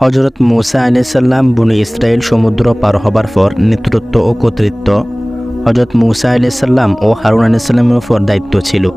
হজরত মুসা আলাইসাল্লাম বনু ইসরায়েল সমুদ্র পার হবার পর নেতৃত্ব ও কর্তৃত্ব হজরত মুসা আলাইসাল্লাম ও হারুন আলাইসাল্লামের উপর দায়িত্ব ছিল।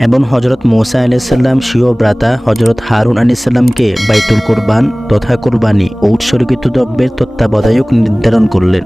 এবং হজরত মৌসা আলাইসাল্লাম স্বীয় ব্রাতা হজরত হারুন আলাইসাল্লামকে বাইতুল কোরবান তথা কোরবানি ও উৎসর্গিত দ্রব্যের তত্ত্বাবধায়ক নির্ধারণ করলেন।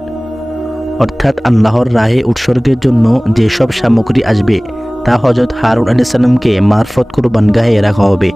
অর্থাৎ আল্লাহর রাহে উৎসর্গের জন্য যেসব সামগ্রী আসবে, তা হজরত হারুন আলাইসাল্লামকে মারফত কোরবান গাহে রাখা হবে।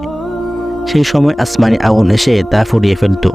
সেই সময় আসমানি আগুন এসে তা ফুরিয়ে ফেলত।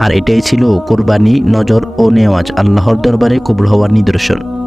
আর এটাই ছিল কোরবানি, নজর ও নেওয়াজ, আল্লাহর দরবারে কবুল হওয়ার নিদর্শন।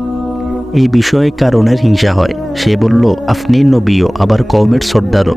এই বিষয়ে কারণের হিংসা হয়। সে বলল, আপনি নবীও, আবার কৌমের সর্দারও।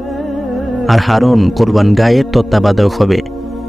আর হারুন কোরবান গায়ের তত্ত্বাবধায়ক হবে।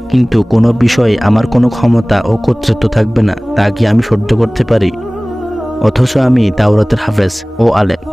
কিন্তু কোনো বিষয়ে আমার কোনো ক্ষমতা ও কর্তৃত্ব থাকবে না, তা কি আমি সহ্য করতে পারি? অথচ আমি তাওরাতের হাফেজ ও আলেম।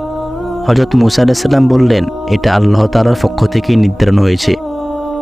হজরত মুসা আলাইসাল্লাম বললেন, এটা আল্লাহ তালার পক্ষ থেকে নির্ধারণ হয়েছে।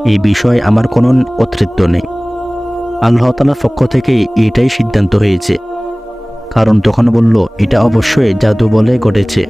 এই বিষয়ে আমার কোনো কর্তৃত্ব নেই। আল্লাহ তালার পক্ষ থেকেই এটাই সিদ্ধান্ত হয়েছে। কারণ তখন বলল, এটা অবশ্যই জাদু বলে ঘটেছে।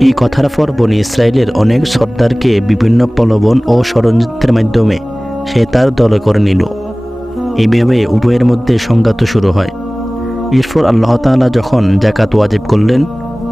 এই কথার পর বনি ইসরায়েলের অনেক সর্দারকে বিভিন্ন প্রলোভন ও ষড়যন্ত্রের মাধ্যমে সে তার দলে করে নিল। এইভাবে উভয়ের মধ্যে সংঘাত শুরু হয়। এরপর আল্লাহ তাআলা যখন জাকাত ওয়াজিব করলেন,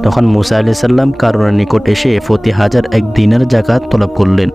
তখন মুসা আলি সাল্লাম কারুনের নিকট এসে প্রতি হাজার এক দিনের জাকাত তলব করলেন।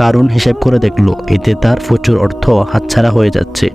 কারণ হিসেব করে দেখল, এতে তার প্রচুর অর্থ হাতছাড়া হয়ে যাচ্ছে।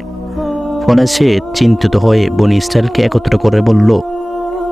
ফলে সে চিন্তিত হয়ে বনি ইসরায়েলকে একত্র করে বলল,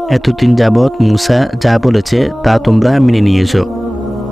এতদিন যাবৎ মুসা যা বলেছে তা তোমরা মেনে নিয়েছ,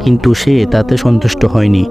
কিন্তু সে তাতে সন্তুষ্ট হয়নি।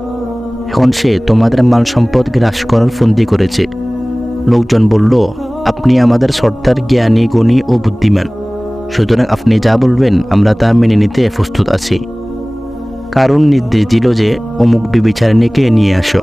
এখন সে তোমাদের মাল সম্পদ গ্রাস করার ফন্দি করেছে। লোকজন বলল, আপনি আমাদের সর্দার জ্ঞানী, গুণী ও বুদ্ধিমান। সুতরাং আপনি যা বলবেন, আমরা তা মেনে নিতে প্রস্তুত আছি। কারণ নির্দেশ দিল যে অমুক বিবেচারিণীকে নিয়ে আসো।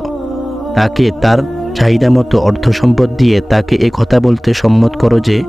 তাকে তার চাহিদা মতো অর্থ সম্পদ দিয়ে তাকে এ কথা বলতে সম্মত করো যে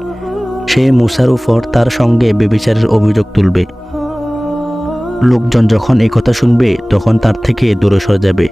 সে মুসার উপর তার সঙ্গে বেবিচারের অভিযোগ তুলবে। লোকজন যখন এই কথা শুনবে, তখন তার থেকে দূরে সরে যাবে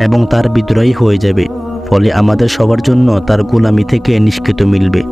এবং তার বিদ্রোহী হয়ে যাবে। ফলে আমাদের সবার জন্য তার গোলামি থেকে নিষ্কৃত মিলবে।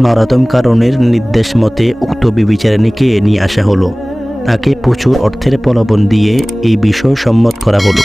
নরাতম কারণের নির্দেশ মতে উক্ত বিবিচারিণীকে নিয়ে আসা হলো। তাকে প্রচুর অর্থের প্রলোভন দিয়ে এই বিষয় সম্মত করা হলো।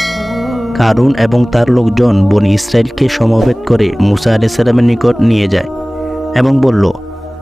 কারুন এবং তার লোকজন বনি ইসরায়েলকে সমবেত করে মুসা আলাইসাল্লামের নিকট নিয়ে যায় এবং বলল,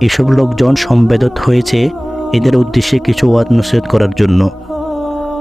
এসব লোকজন সম্বেদত হয়েছে এদের উদ্দেশ্যে কিছু ওয়াদ নসিহত করার জন্য।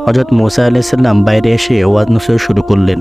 হজরত মোসা আলাইসাল্লাম বাইরে এসে ওয়াদ নসিহত শুরু করলেন।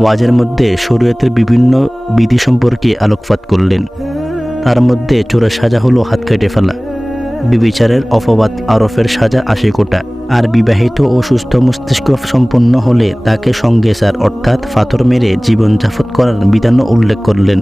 ওয়াজের মধ্যে শরীয়তের বিভিন্ন বিধি সম্পর্কে আলোকপাত করলেন। তার মধ্যে চোরা সাজা হলো হাত কেটে ফেলা। বিবিচারের অপবাদ আরফের সাজা আশি কোটা। আর বিবাহিত ও সুস্থ মস্তিষ্ক সম্পন্ন হলে তাকে সঙ্গে সার অর্থাৎ ফাথর মেরে জীবন জাফত করার বিধানও উল্লেখ করলেন।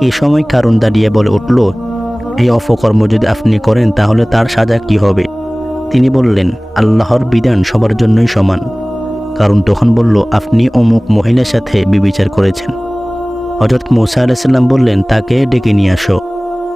এ সময় কারণ দাঁড়িয়ে বলে উঠল, এই অপকর্ম যদি আপনি করেন, তাহলে তার সাজা কি হবে? তিনি বললেন, আল্লাহর বিধান সবার জন্যই সমান। কারণ তখন বলল, আপনি অমুক মহিলার সাথে বিবিচার করেছেন। হজরত মৌসা আলাইসাল্লাম বললেন, তাকে ডেকে নিয়ে আসো।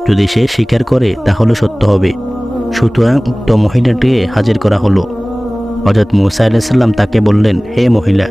যদি সে স্বীকার করে, তাহলে সত্য হবে। সুতরাং উক্ত মহিলাটিকে হাজির করা হলো। হজরত মুসা আলাইসাল্লাম তাকে বললেন, হে মহিলা,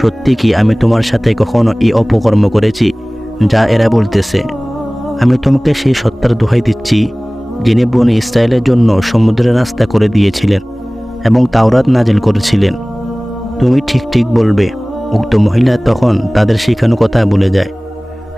সত্যি কি আমি তোমার সাথে কখনো এই অপকর্ম করেছি, যা এরা বলতেছে? আমি তোমাকে সেই সত্তার দোহাই দিচ্ছি, যিনি বনে ইসরায়েলের জন্য সমুদ্রের রাস্তা করে দিয়েছিলেন এবং তাওরাত নাজিল করেছিলেন। তুমি ঠিক ঠিক বলবে। উক্ত মহিলা তখন তাদের শেখানো কথা বলে যায়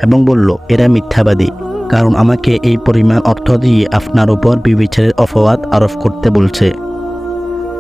এবং বলল, এরা মিথ্যাবাদী। কারণ আমাকে এই পরিমাণ অর্থ দিয়ে আপনার উপর বিবিচারের অপবাদ আরোপ করতে বলছে।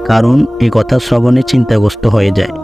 কারণ এই কথা শ্রবণে চিন্তাগ্রস্ত হয়ে যায়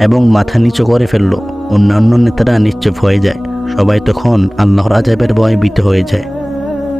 এবং মাথা নিচু করে ফেলল। অন্যান্য নেতারা নিশ্চুপ হয়ে যায়। সবাই তখন আল্লাহর আজাবের ভয়ে ভীত হয়ে যায়।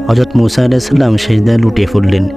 হজরত মুসা আলাইসাল্লাম সেজদায় লুটিয়ে পড়লেন।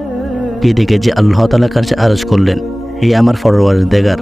এদিকে যে আল্লাহ তালার কাছে আরজ করলেন এই আমার ফরওয়ার দেগার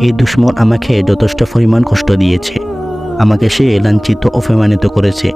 এই দুশ্মন আমাকে যথেষ্ট পরিমাণ কষ্ট দিয়েছে। আমাকে সে লাঞ্ছিত অপমানিত করেছে।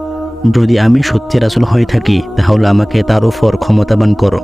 যদি আমি সত্যি রাসুল হয়ে থাকি, তাহলে আমাকে তার উপর ক্ষমতাবান করো।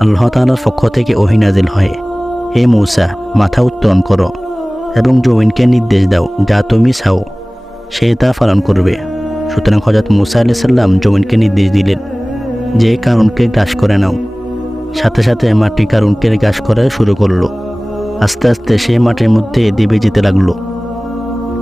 আল্লাহ তালার পক্ষ থেকে ওহিনাজিল হয়। হে মৌসা, মাথা উত্তোলন করো এবং জমিনকে নির্দেশ দাও, যা তুমি চাও, সে তা পালন করবে। সুতরাং হজরত মুসা আলি সাল্লাম জমিনকে নির্দেশ দিলেন যে কারণকে গ্রাস করে নাও। সাথে সাথে মাটি কারণকে গ্রাস করা শুরু করল। আস্তে আস্তে সে মাটির মধ্যে দেবে যেতে লাগল।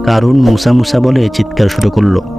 কারণ মুসা মুসা বলে চিৎকার শুরু করল।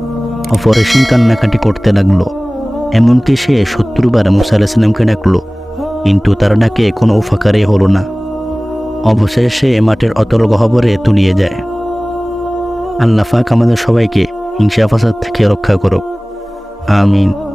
অপারেশন কান্নাকাটি করতে লাগল। এমনকি সে শত্রুবার মুসা আলাইসাল্লামকে ডাকলো, কিন্তু তার ডাকে কোনো উপকারই হলো না। অবশেষে মাঠের অতল গহবরে তুলিয়ে যায়। আল্লাফাক আমাদের সবাইকে হিংসা ফাসাদ থেকে রক্ষা করুক। আমিন।